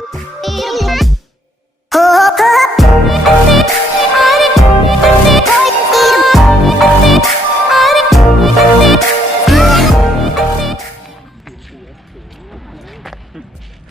สว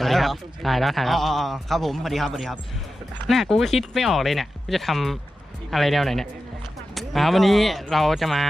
ัสดีครับถ่ายแล้วถ่ายอ๋แล้อวอ๋ออ๋อครับผมสวัสดีครับสวัสดีครับ น่ากูก็คิดไม่ออกเลยเนี่ยกูจะทำอะไรแนวไหนเนี่ยนะครับวันนี้เราจะมา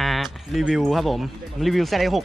รีวิวครับผม รีวิว Z6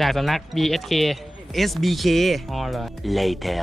จากสำนัก BSK SBK อ๋อเหรอ Later.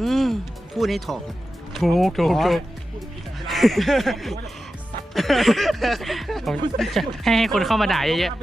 อืมพูดให้ถอกถูกถูกอ๋อถูกผมจะให้ให้คนเข้ามาด่าเยอะๆ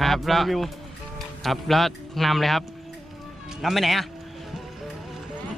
ครับแล้วรีวิวครับแล้วนำเลยครับนำไปไหนอะ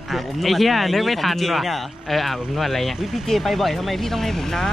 อ่าผมนวดไอ้เหี้ยะรนึกไม่ทันของพี่เจว่ะเนี่ยเหรอเอออะผมนวดอะไรเงี้ยอุ๊ยพี่เจไปบ่อยทำไมพี่ต้องให้ผมนะ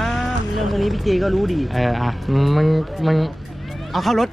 เรื่องตรงนี้พี่เจก็รู้ดี เอออะมึงมึงเอาเข้ารถ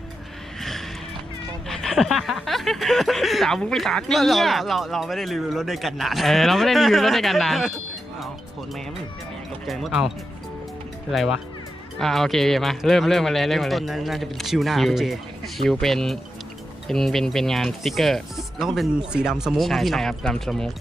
สาวมึงไปถามเราเนี่ยเราเราเราไม่ได้รีวิวรถด้วยกันนานเออเราไม่ได้รีวิวรถด้วยกันนานเอาโคตรแม่มตกใจหมดเอาอะไรวะอ่าโอเคโอเคมาเริ่มเริ่มมาเลยเริ่มมาเลต้ยนนั้นน่าจะเป็นชิวหน้าชิวพี่เจชิวเป็นเป็นเป็นเป็นงานสติกเกอร์ แล้วก็เป็นสีดำสโมุกใช่พี่ใช่เนาะครับดำสโมุก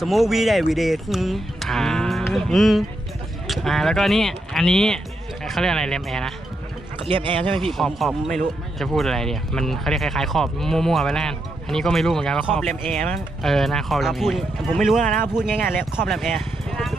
สโมุกวีเดย์วีเดย์อืมอ่าอืมอ่าแล้วก็นี่อันนี้เขาเรียกอะไรเลมแอร์นะ เรียบแอร์ใช่ไหมพี่ขอบผมผมไม่รู้จะพูดอะไรเดียมันเขาเรียกคล้ายๆครอบมั่วๆไปแล้วกันอันนี้ก็ไม่รู้เหมือนกันว่าคครรออบบแรมแอร์มั้งเออหน้าครอบเลอะมพูดแอร์ผมไม่รู้นะนะพูดง่ายๆแล้วครอบแรมแอร์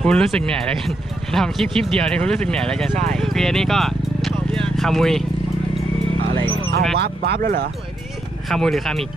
กูรู้สึกเหนื่อยแล้วกัน ทำคลิปคลิปเดียวเนี่ยกูรู้สึกเหนื่อยแล้วกันใช่ คืออันนี้ก็คามุยอะไรเอาใช่ไหมวาร์ปวาร์ปแล้วเหรอคามุยหรือคามิก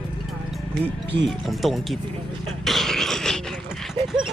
พี่พี่ผมตรงอังกฤษ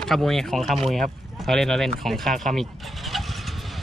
คามุยของคามุยครับเราเล่นเราเล่นของคาคามิก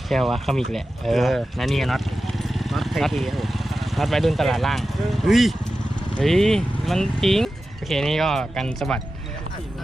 ใช่ปะวะคามิกแหละเออนั่นนี่น็อตน็อต ไทยเทครับผมน็อตไว้รุ่นตลาดล่าง เฮ้ยเฮ้ย มันจริง โอเค นี่ก็กันสะบัด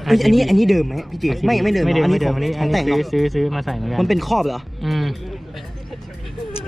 เฮ้ยอันนี้อันนี้เดิมไหมพี่เจ ไม่ไม่เดิมไม่เดิมอันไม่นี้เดิผมมอันนี้ผอันมนี้แต่งซื้อเนาะซื้อซื้อมาใส่เหมือนกันมันเป็นครอบเหรอ อืม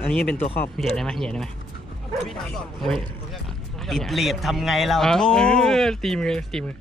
อันนี้เป็นตัวครอบเหยียดได้ไหมเหยียดได้ไหมเฮ้ยติดเลดทำไงเราเออโธ่เออตีมือตีมือ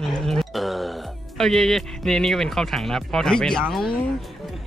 อืมอืม Uh. โอเคโอเคนี่นี่ก็เป็นครอบถังนะครับครอบถัเฮ้งยเป็น ยัง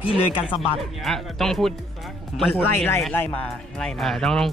พี่เลยกันสะบัด อะต้องพูดต้ มัอนงพูดไล่ไล่ใช่หมไล่มาไล่มาอ่าต้องต้อง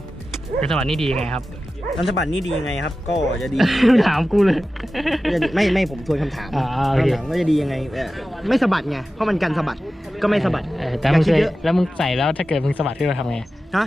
เป็นสวัสดิ์นี่ดีไงครับกันสะบัดนี่ดียังไงครับ ก็จะดี ถามกูเลยจะดีไม่ไม่ผมทวนคำถามอ่าโอเค คำถามว่าจะดียังไงเออไม่สะบัดไงเพราะมันกันสะบัดก็ไม่สะบัดเออแต่อย่ามึงคิดเคยเยอะแล้วมึงใส่แล้วถ้าเกิดมึงสะบัดขึ้นมาทำไงฮะ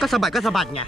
ก็สะบัดก็สะบัดไง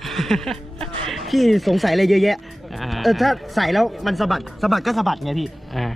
พี่สงสัยอะไรเยอะแยะาเออถ้าใส่แล้วมันสะบัดสะบัดก็สะบัดไงพี่ อ่า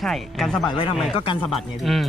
ใช่กันสะบัดไว้ทำไมก็กันสะบัดไงพี่ อืม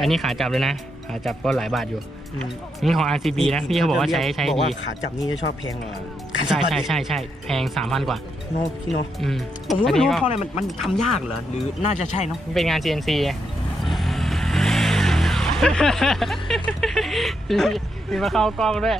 อันนี้ขาจับเลยนะ ขาจับก็หลายบาทอยู่อืมนี่ของ RCB นะ พี่เขาบอกว่าใช้ใช้บอกดีว่าขาจับนี่จะชอบแพงกว่ากันใช่สะบัดใช่ใช่ใช่แพงสามพันกว่าโนพี่โนอืม ผมก็อันไม่นี้รู้ก็เพราะอะไรมันมันทำยากเหรอหรือน่าจะใช่เนาะมันเป็นงาน CNC ไง มีมีมาเข้ากล้องด้วย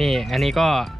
นี่ อันนี้ก็ส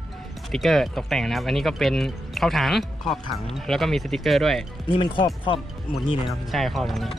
ติกเกอร์ตกแต่งนะครับ อันนี้ก็เป็นเข้าถัง ครอบถัง แล้วก็มีสติกเกอร์ด้วย นี่มันครอบครอบหมดนี่เลยเนาะใช่ข้อตรงนี้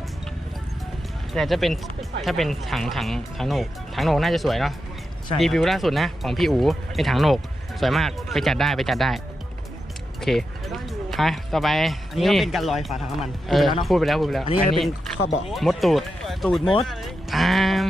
แต่จะเป็นถ้าเป็นถังถังถังโหนกถังโหนกน่าจะสวยเนาะใช่รีวิวล่าสุดนะ ของพี่อู๋เป็นถังโหนก สวยมากไปจัดได้ไปจัดได้ โอเคไปต่อไปอันนี้ก็เป็นการลอยฝาถังน้ำมันเอพูดอไปแล้วเนาะพูดไปแล้วพูดไปแล้วอันนี้ก็เป็นครอบเบาะมดตูดตูดมดตาม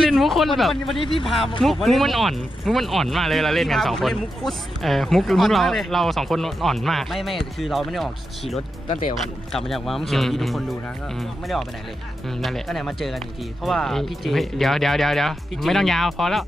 เล่นมุกคนแบบวันวันนี้พี่พามุกผมุกมันอ่อนมุกมันอ่อนมากเลยเราเล่นกันสองคนพี่พาผมเล่นมุกคุสเออมุกมุกเราอ่อนมากเลยเราสองคนอ่อนมากไม่ไม่คือเราไม่ได้ออกขี่รถตั้งแต่วันกลับมาจากวังน้ำเขียวอืมที่ทุกคนดูนะก็อืมไม่ได้ออกไปไหนเลยอืมนั่นแหละตั้งแต่มาเจอกันอีกทีเพราะว่าพี่เจฮ้ยเดี๋ยวเดี๋ยวเดี๋ยวเดี๋ยวพี่เจไม่ต้องยาวพอแล้ว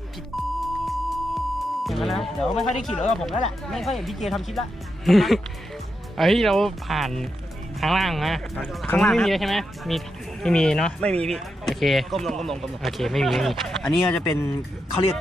อย่างนั้นนะเดี๋ยวไม่ค่อยได้ขี่รถกับผมแล้วแหละไม่ค่อยเห็นพี่เจทำคลิปละเฮ้ยเราผ่านข้างล่างนะข้างล่างไม่นะมีเลยใช่ไหมมีไม่มีเนาะไม่มีพี่ โอเค ก้มลงก้มลงก้มลง โอเค ไม่มีไม่มี อันนี้ก็จะเป็นเขาเรียก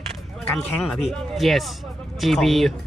การแข่งเหรอพี่ yes GB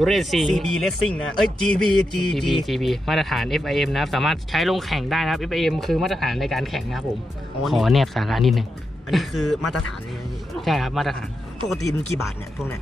Racing CB Racing นะ เอ้ย GB G GB G GB มาตรฐาน FIM นะครับ สามารถใช้ลงแข่งได้นะครับ FIM คือมาตรฐานในการแข่งนะครับผมอ๋อขอแนบสาระนิดนึง อันนี้คือมาตรฐานเลยนะพี่ใช่ครับ มาตรฐาน ปกติมันกี่บาทเนี่ยพวกเนี้ย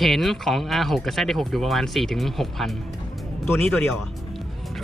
เห็นของ R6 กับ Z6 อยู่ประมาณ4ถึง6,000ตัวนี้ตัวเดียวเหรอะ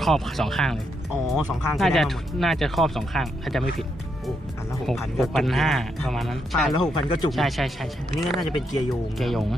ครอบสองข้างเลย อ๋อสองข้างน่าจะคือได้มาหมดน่าจะครอบสองข้าง ถ้าจะไม่ผิด โอ้อันละหก6พัน6,500ประมาณนั้นใช่แล้วหกพันก็จุกใช่ใช่ใช่ใช่อันนี้ก็น่าจะเป็นเกียร์โยงเกียร์หยง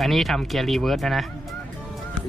อันนี้ทำเกียร์รีเวิร์สนะนะ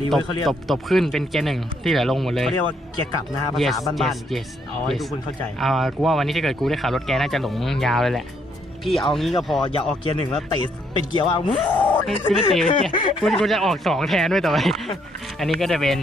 รีตเวิบร์สเขาเรียกตบตบขึ้นเป็นเกียร์หนึ่งที่เหลือลงหมดเลยเขาเรียกว่าเกียร์กลับนะฮะภา yes ษาบ้าน yes yes ๆเอาให้ทุกคนเข้าใจเอากูว่าวันนี้ถ้าเกิดกูได้ขับรถแกน่าจะหลงยาวเลยแหละพี่เอางี้ก็พออย่าออกเกียร์หนึ่งแล้วเตะเป็นเกียร์ว่าวู้กูจะตีไปเจ๊กูกูจะออกสองแทนด้วยต่อไปอันนี้ก็จะเป็น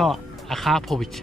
ท่ออาคาโพวิช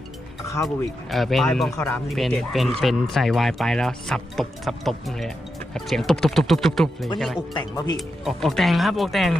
คาร์บวิกเออเป็นปลายบองคารามลิมิเป็นเต็ดเป็นเป็นใส่วายไปแล้วสับตบสับตบเลยอะแบบเสียงตุบตุบตุบตุบตุบตุบเลยวันใช่นี้ไหมอกแต่งป่ะพี่ ออกออกแต่งครับออกแต่ง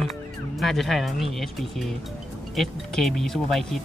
น่าจะใช่นะนี่ SPK SKB Superbike Kit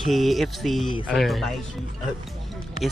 KFC เออ Super Bike เออ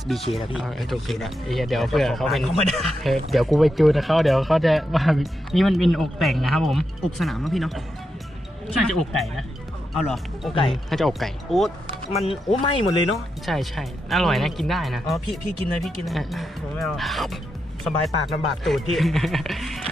SBK นะพี่ เอาไอ้ถูกผิดนะไอ้เหี้ยเดี๋ยวเพื่อเขาเป็นธรรมดาเออเดี๋ยวกูไปจูนกับเขาเดี๋ยวเขาจะว่านี่มันเป็นอกแต่งนะครับผมอกสนามนะพี่เนาะใช่จะอกไก่นะเอาเหรออกไก่ น่าจะอกไก่ โอ้ มันโอ้ไหม้หมดเลยเนาะใช่ใช่อร่อยนะกินได้นะ อ๋อพี่พี่กินเลยพี่กินเลยอะผมไม่เอาสบายปากลำบากตูดพี่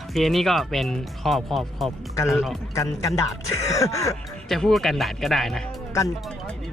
โอเคนี่ก็เป็นครอบครอบครอบกันข้างนอกกันกันดาดจะพูดว่ากันดาดก็ได้นะกัน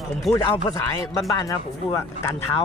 ผมพูดเอาภาษาบ้านๆนะผมพูดว่ากันเท้า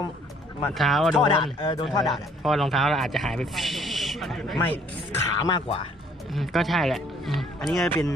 มันเท้าโดท่อนดาดเออโดนท่อดาดอะเพราะรองเท้าเราอาจจะหายไปไม่ขามากกว่าอืมก็ใช่แหละอืมอันนี้ก็จะเป็น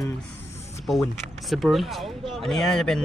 สปูนสปูนอันนี้น่าจะเป็น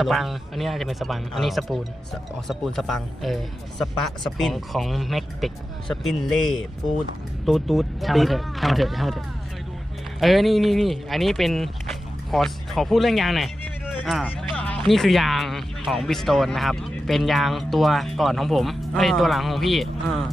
สปังอันนี้น่าจะเป็นสปัง อันนี้สปูน สอ๋อสปูนสปัง เออสปะสขปิอนงของแม็กติกสปินเล่ปูดตูดตูดช่างมันเถอะช่างมันเถอะช่างมันเถอะเออ นี่นี่นี่ อันนี้เป็นขอขอพูดเรื่องยางหน่อย อ่า นี่คือยางของบิสโตนนะครับ เป็นยางตัวก่อนของผมเอ้ยอ่า ตัวหลังของพี่ อ่า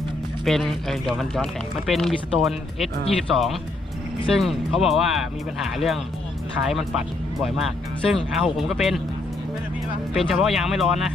เป็นเออเดี๋ยวมันย้อนแสง มันเป็นบิสโตน S 22ซึ่งเขาบอกว่ามีปัญหาเรื่องท้ายมันปัดบ่อยมาก ซึ่ง R6 ผมก็เป็น เป็นเฉพาะยางไม่ร้อนนะ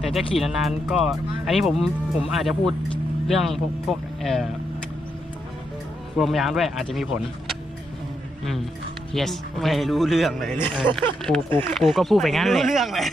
แต่จะขี่นานๆก็ อันนี้ผมผมอาจจะพูดเรื่องพวกพวกเอ่อรวมยางด้วยอาจจะมีผล อืม yes ไม่รู้เรื่องเลยเลยเออกูกูกูก็พูดไปงั้นไม่เลยรู้เรื่องเลย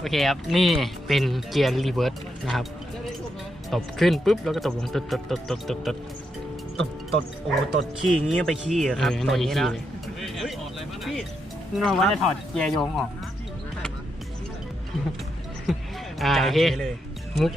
โอเคครับ นี่เป็นเกียร์รีเวิร์สนะครับ ตบขึ้นปุ๊บ แล้วก็ตบลงตึ๊ดตึ๊ดตึ๊ดตึ๊ดตึ๊ด ตึ๊ดตดตดโอ้ตดขี้อย่างงี้ไปขี้อะเอครับอตน่าดจะนี้ขี้นะเลยเราว่าจะถอดเกียร์โยงออกอ่าจางโอเคเฉยเลยมุก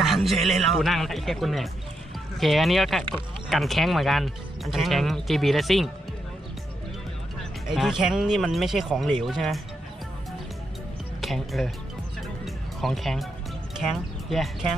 จางเฉยเลยเรา กูนั่งแค่กูเหนื่อยโอเค อันนี้ก็กันแข้งเหมือนกันกันกันแข้งแข้ง GB Racing ไอ้ที่แข้งนี่มันไม่ใช่ของเหลวใช่ไหมแข้งเออของแข้งแข้งแย่แข้ง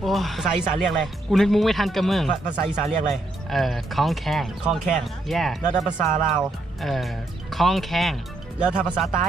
โอ้ภาษาอีสานเรียกอะไรกูนึกมุกไม่ทันกระเมืองภาภาษาอีสานเรียกอะไรเอ่อของแข้งคองแข้งแย่แล้วถ้าภาษาลาวเอ่อของแข้งแล้วถ้าภาษาใต้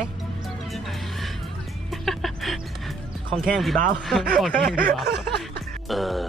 คองแข้งพี่บ้าวโอเคดีกว่าเออ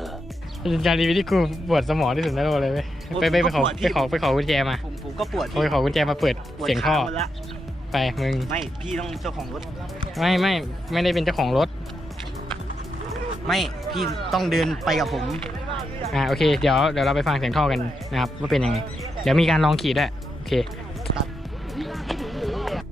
จารีวิที่กูปวดสมองที่สุดในโลกเลยเว้ยไปไปไปขอไปขอไปขอกุญแจมาผมผมก็ปวดไปขอกุญแจมาเปิดปวดเสียงท่อขาหมดละไปมึงไม่พี่ต้องเจ้าของรถไม่ไม่ไม่ได้เป็นเจ้าของรถ ไม่พี่ต้องเดินไปกับผม อ่าโอเคเดี๋ยวเดี๋ยวเราไปฟังเสียงท่อกันนะครับว่าเป็นยังไง เดี๋ยวมีการลองขี่ด้วยโอเคตัด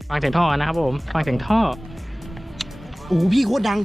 ฟังเสียงท่อกันนะครับผมฟังเสียงท่อโอ้โหพี่โคตรดัง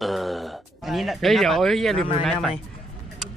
เออ อันนี้น่ะเฮ้ยป็นเดี๋ยวหน้าเฮ้ยอย่าลืมหดูน้านะไม้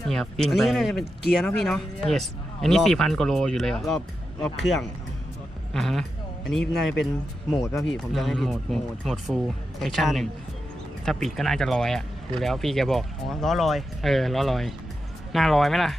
นี่ครับวิ่งอันไป นี้น่าจะเป็นเกียร์นะพี่เนาะ yes อันนี้ รอบสี่พันกว่าโลอยู่เลยเหรอรอบรอบเครื่อง อ่าฮะอันนี้น่าจะเป็นโหมดป่ะพี่ผมจำไม่ผิดโหมดโหมดโหมดฟูลเซ Action ชั่นหนึ่งถ้าปิดก็น่าจะลอยอะ ดูแล้วพี่แกบอกอ๋อล้อลอย เออล้อลอย หน้าลอยไหมล่ะ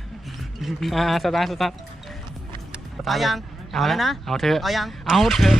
อ่าสตาร์ทสตาร์ทเอายังเอาแล้วนะ เอาเถอะเอายัง เอาเถอะ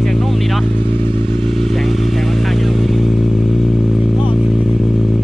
เสียงนุ่มดีเนาะเสียงเสียงค่อนข้างจะนุ่ม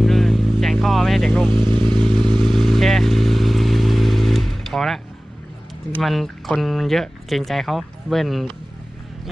เออเสียงท่อไม่ใช่เสียงนุ่มโอเคพอละมันคนเยอะเกรงใจเขาเบิ้ล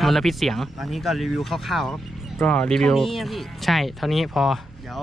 มลพิษเสียง อันนี้ก็รีวิวคร่าวๆครับ ก็รีวิว เท่านี้นะพี่ ใช่เท่านี้พอ เดี๋ยว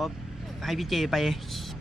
ให้พี่เจไป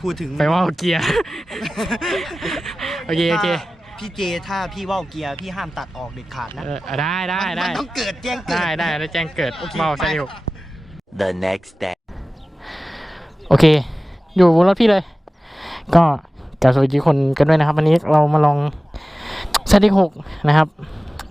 พูดถึงไปว่าเกียร์ โอเคโอเค ถ้าพี่เจถ้าพี่ว่าวเกียร์พี่ห้ามตัดออกเด็ดขาดนะเออได้ได้มันได้มันต้องเกิดแจ้งเกิด ได้ได้แล้วแจ้งเกิดโอเคเบาไปสนิท The next day. โอเค อยู่บนรถพี่เลย ก็กล่าวสวัสดีคนกันด้วยนะครับ วันนี้เรามาลองซ d หกนะครับ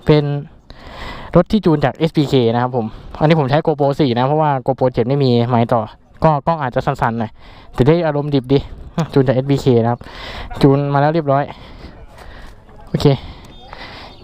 เป็น รถที่จูนจาก SPK นะครับผม อันนี้ผมใช้ GoPro 4 นะ เพราะว่า GoPro 7 ไม่มีไม้ต่อ ก็กล้องอาจจะสั่นๆหน่อย แต่ได้อารมณ์ดิบดี จูนจาก SPK นะครับ จูนมาแล้วเรียบร้อย โอเค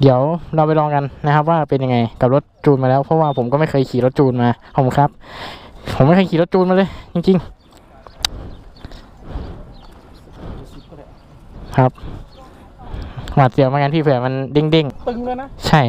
เดี๋ยวเราไปลองกันนะครับ ว่าเป็นยังไงกับรถจูนมาแล้ว เพราะว่าผมก็ไม่เคยขี่รถจูนมาขอบคุณครับ ผมไม่เคยขี่รถจูนมาเลย จริง ๆ ครับหวาดเสียวเหมือนกันที่เผื่อมันเด้งตึงเลยนะๆใช่เ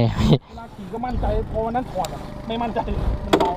วลาขี่ ก็มั่นใจพอวันนั้นถอดอะไม่มั่นใจมันเบา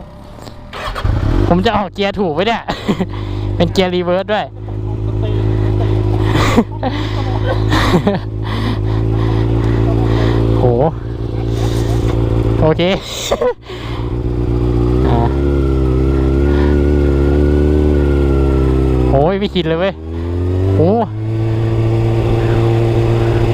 ผมจะออกเกียร์ถูกไว้เนี่ย เป็นเกียร์รีเวิร์สด้วยโห โอเค อ่าโอ้ยไม่คิดเลยเว้ยโอ้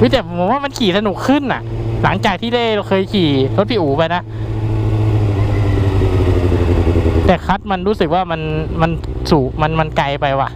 วิแต่ผมว่ามันขี่สนุกขึ้นน่ะ หลังจากที่เล่เราเคยขี่รถพี่อู๋ไปนะ แต่คัดมันรู้สึกว่ามันมันสูงมันมันไกลไปว่ะ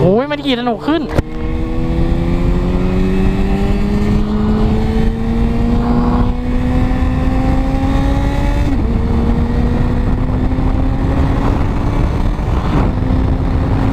โอ้ยมันขี่สนุกขึ้น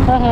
โอ้โห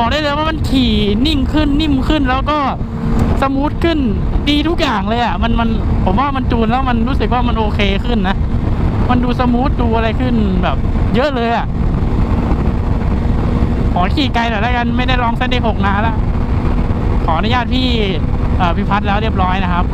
บอกได้เลยว่ามันขี่นิ่งขึ้นนิ่มขึ้นแล้วก็สมูทขึ้นดีทุกอย่างเลยอะมันมันผมว่ามันจูนแล้วมันรู้สึกว่ามันโอเคขึ้นนะ มันดูสมูทดูอะไรขึ้นแบบ เยอะเลยอะขอขี่ไกลหน่อยแล้วกันไม่ได้ลองเส้นเดหกนาแล้วขออนุญาตพี่เอ่อพี่พัดแล้วเรียบร้อยนะครับ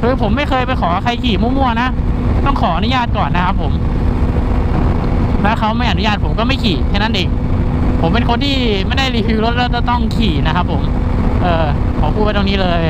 คือผมไม่เคยไปขอใครขี่มั่วๆนะต้องขออนุญาตก่อนนะครับผมแล้วเขาไม่อนุญาตผมก็ไม่ขี่แค่นั้นเอง ผมเป็นคนที่ไม่ได้รีวิวรถแล้วจะต้องขี่นะครับผม เออขอพูดไว้ตรงนี้เลย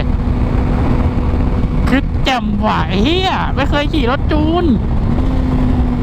คือแจ่มหวายเฮียไม่เคยขี่รถจูน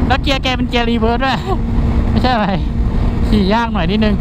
แล้วเกียร์แกเป็นเกียร์รีเวิร์สด้วย ไม่ใช่อะไร ขี่ยากหน่อยนิดนึง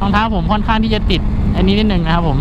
รองเท้าผมค่อนข้างที่จะติด อันนี้นิดนึงนะครับผม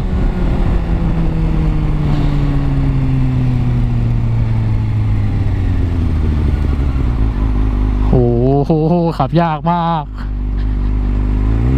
โอ้ โหขับยากมาก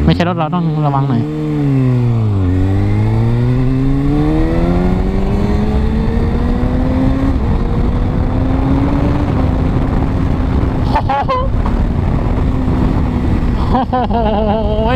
ไม่ใช่รถเราต้องระวังหน่อยโอ้โห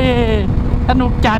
สนุกจัด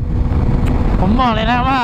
ผมบอกเลยนะว่า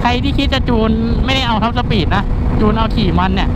ใครที่คิดจะจูนไม่ได้เอาท็อปสปีดนะ จูนเอาขี่มันเนี่ย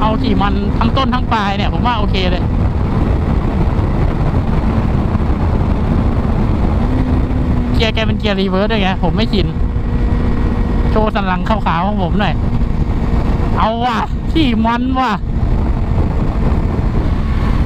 เอาขี่มันทั้งต้นทั้งปลายเนี่ย ผมว่าโอเคเลยเกียร์แกเป็นเกียร์รีเวิร์สด้วยไงผมไม่ชินโชว์สันหลังขาวๆของผมหน่อย เอาว่ะขี่มันว่ะ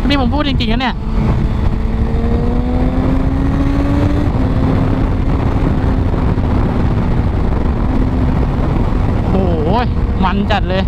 นี่ผมพูดจริงๆนะเนี่ยโอ้โหมันจัดเลย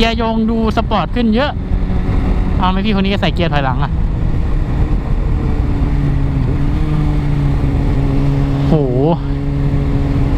กียร์ยงดูสปอร์ตขึ้นเยอะเอาไหมพี่คนนี้ก็ใส่เกียร์ถอยหลังอะโห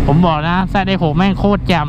ผมบอกนะแซดเอโหแม่งโคตรแจม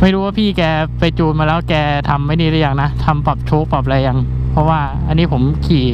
ไม่รู้ว่าพี่แกไปจูนมาแล้วแกทำไม่ดีหรือยังนะทำปรับโชคปรับอะไรยัง เพราะว่าอันนี้ผมขี่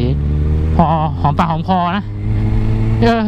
พอหอมปากหอมคอนะ เออ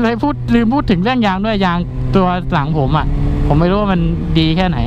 เลยพูดลืมพูดถึงเรื่องยางด้วยยางตัวหลังผมอะ่ะ ผมไม่รู้ว่ามันดีแค่ไหน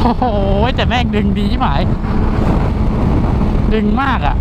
โอ้โหแต่แม่งดึงดีใช่ไหมดึงมากอะ่ะ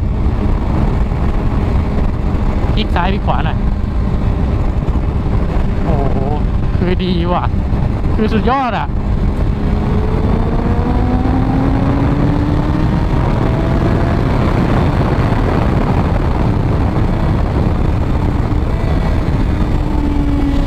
พลิกซ้ายพลิกขวาหน่อย โอ้โห คือดีว่ะ คือสุดยอดอะ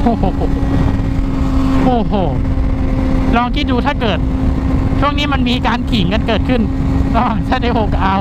โอ้โหโอ้โห ลองคิดดูถ้าเกิด ช่วงนี้มันมีการขิงกันเกิดขึ้นระหว่างถ้าได้หกเอา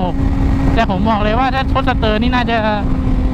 แต่ผมบอกเลยว่าถ้าทดสเตอร์นี่น่าจะ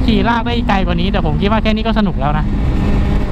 ขี่ลากได้ไกลกว่านี้ แต่ผมคิดว่าแค่นี้ก็สนุกแล้วนะ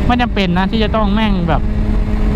ไม่จำเป็นนะที่จะต้องแม่งแบบ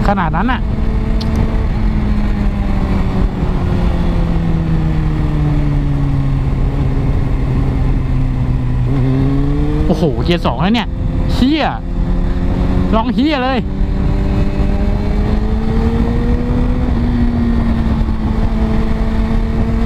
ขนาดนั้นอะโอ้โห เกียร์สองแล้วเนี่ยเฮียลองเฮียเลย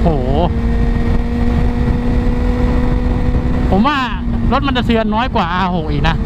โห ผมว่ารถมันจะเทือนน้อยกว่า R6 อีกนะ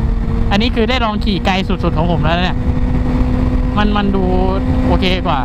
อันนี้คือได้ลองขี่ไกลสุดๆของผมแล้วเนี่ย มันมันดูโอเคกว่า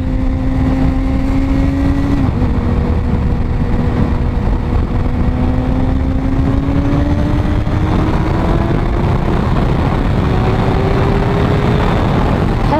โอ้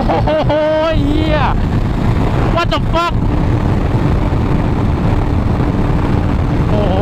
โห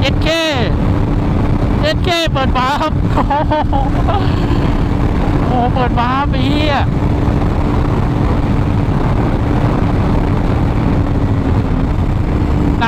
เอ็ดเคเอ็ดเคเปิดบ้าครับ โอ้โห เปิดบ้าไปเฮีย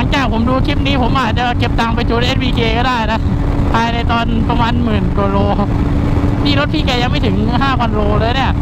ลังจากผมดูคลิปนี้ผมอาจจะเก็บตังค์ไปจูน SBK ก็ได้นะ ภายในตอนประมาณหมื่นกว่าโลนี่รถพี่แกยังไม่ถึงห้าพันโลเลยเนี่ย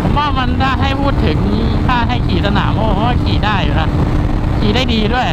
ผมว่ามันถ้าให้พูดถึงถ้าให้ขี่สนามโอ้ผมว่าขี่ได้อยู่นะ ขี่ได้ดีด้วย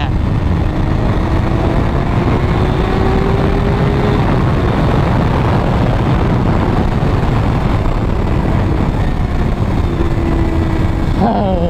โอ้โห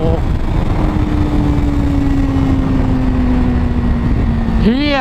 เฮีย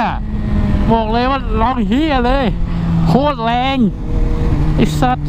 บอกเลยว่าร้องเฮียเลย โคตรแรงไอ้สัตว์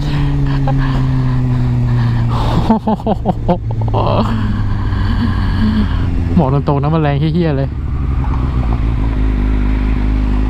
บอกตรงๆนะมันแรงเฮี้ยเลย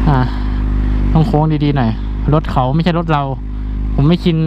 อะ ต้องโค้งดีๆหน่อย รถเขาไม่ใช่รถเรา ผมไม่ชิน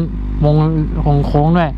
วงวงโค้งด้วย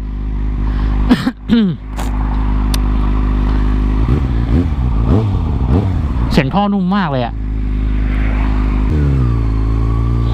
เสียงท่อนุ่มมากเลยอะ่ะ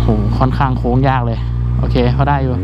หค่อนข้างโค้งยากเลย โอเคเขาได้อยู่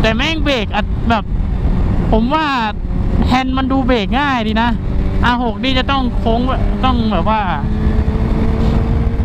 แต่แม่งเบรกอัดแบบ ผมว่าแฮนด์มันดูเบรกง่ายดีนะ R6 นี่จะต้องโค้งต้องแบบว่า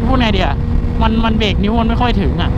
พูดไงเดีย มันมันเบรกนิ้วมันไม่ค่อยถึงอะ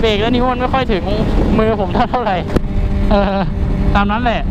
เบรกแล้วนิ้วมันไม่ค่อยถึงมือผมเท่าเท่าไหร่เออตามนั้นแหละ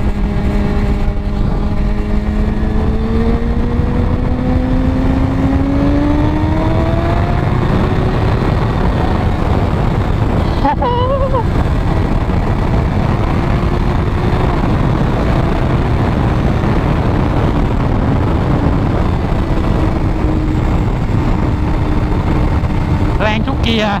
แรงทุกเกียร์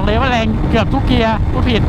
บอกเลยว่าแรงเกือบทุกเกียร์พูดผิด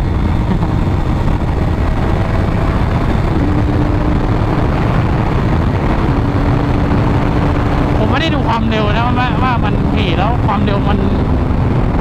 ผมไม่ได้ดูความเร็วนะว่าว่ามันขี่แล้วความเร็วมัน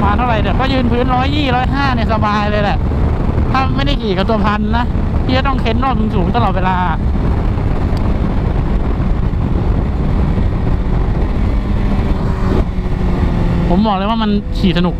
มาเท่าไหร่แต่ก็ยืนพื้นร้อยยี่ร้อยห้าเนี่ยสบายเลยแหละ ถ้าไม่ได้ขี่กับตัวพันนะพี่จะต้องเค้นรอบสูงๆตลอดเวลา ผมบอกเลยว่ามันขี่สนุก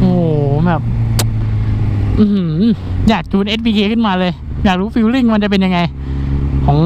โอ้โหแบบ อยากจูน SBK ขึ้นมาเลย อยากรู้ฟิลลิ่งมันจะเป็นยังไง ของ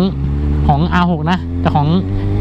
ของ R6 นะ แต่ของ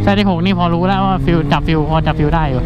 ไซด์6นี่พอรู้แล้วว่าฟิลจับฟิลพอจับฟิลได้อยู่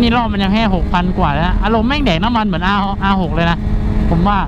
นี่รอบมันยังแค่หกพันกว่าแล้ว อารมณ์แม่งแดกน้ำมันเหมือน R R6 เลยนะ ผมว่า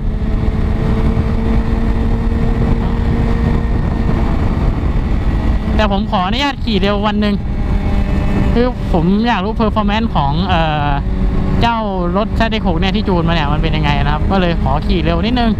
แต่ผมขออนุญาตขี่เร็ววันหนึ่งคือผมอยากรู้เพอร์ฟอร์แมนซ์ของ เอ่อ เจ้ารถแซดหกเนี่ยที่จูนมาเนี่ยมันเป็นยังไงนะครับ ก็เลยขอขี่เร็วนิดนึง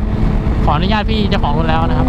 ขออนุญาตพี่เจ้าของรถแล้วนะครับ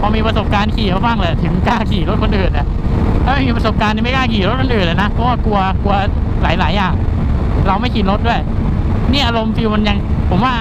พอมีประสบการณ์ขี่มาบ้างแหละถึงกล้าขี่รถคนอื่นนะถ้าไม่มีประสบการณ์นี่ไม่กล้าขี่รถคนอื่นเลยนะเพราะว่ากลัวกลัวหลายๆอย่าง เราไม่ขี่รถด้วย นี่อารมณ์ฟิลมันยัง ผมว่า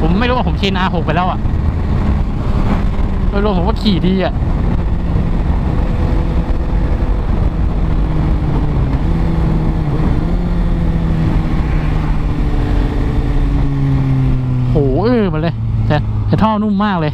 ผมไม่รู้ว่าผมชิน R6 ไปแล้วอะโดยรวมผมว่าขี่ดีอะโหเออมาเลย แต่แต่ท่อนุ่มมากเลย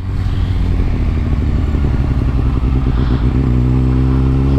โห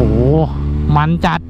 มันจัด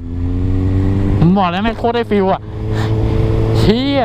ผมบอกแล้วแม่โคตรได้ฟิลอะ ชี่ย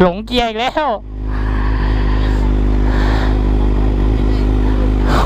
หลงเกียร์อีกแล้ว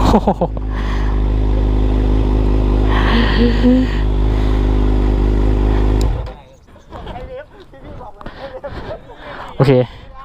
โอ้โหโอเค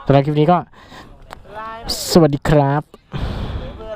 สำหรับคลิปนี้ก็ สวัสดีครับ